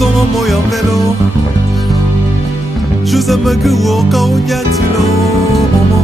somo moyo quand juza magi woka unyatilo momo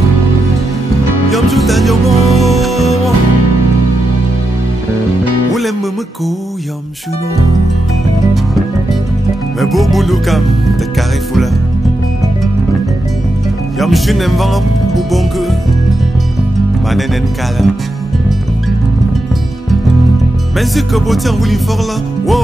te nyomo ule mumuku yomshuno mebubulukam tekarifula manenen kala wuli forla wo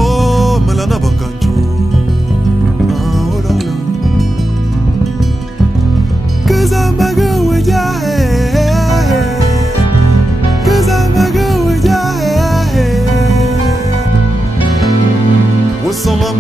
songam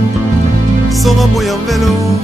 songam oyo mvelo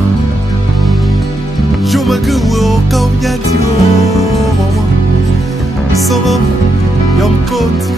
jomaki wokaonyati o mama songam ya mkoti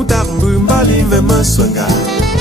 utambu mbalimve maswanga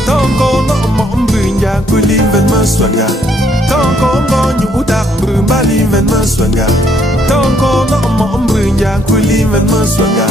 tonkono mombunja kulimve maswanga tonkombonyu utambu mbalimve maswanga tonkono mombunja kulimve maswanga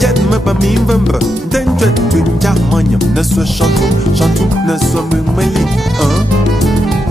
nhất mơ bà miếng vâm bờ Tên chuyện bình chắc ờ? mơ nhầm Nà xua chọn thùng, chọn thùng Nà xua mừng mây lì Ờ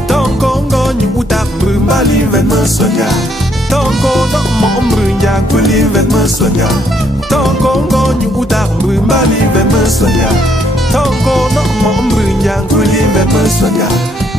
Tông có ngó những u tạc mừng Ba lì vẹn mơ xua ngà Tông có nó mỏ mừng Giang quên lì vẹn mơ xua ngà Tông có ngó nhũ u tạc mừng Ba lì sonya tongo no mo mbunya nguli me mo sonya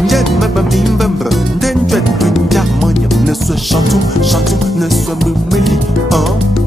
njet me ba bim bam bro den jet bunya mo nyam ne so chantou chantou ne so mbeli oh